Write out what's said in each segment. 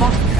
Radiant's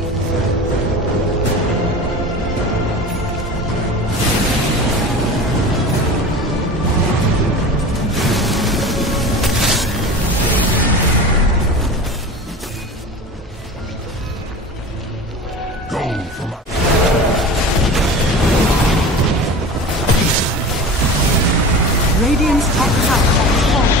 Radiant's top tower is falling.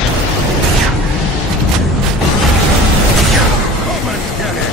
come and get it!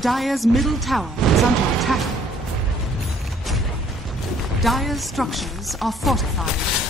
Dire's middle tower is under attack. Dire's structures are fortified.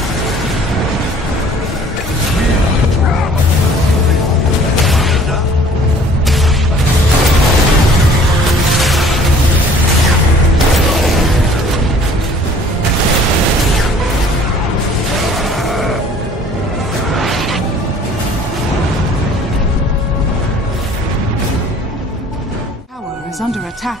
Is under attack.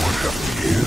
What happened here?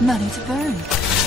Money to burn.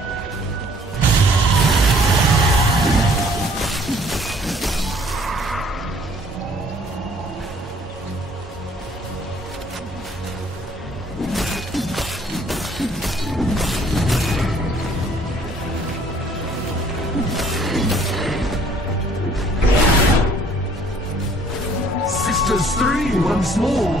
Sisters three once more.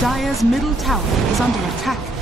Dire's middle tower is under attack.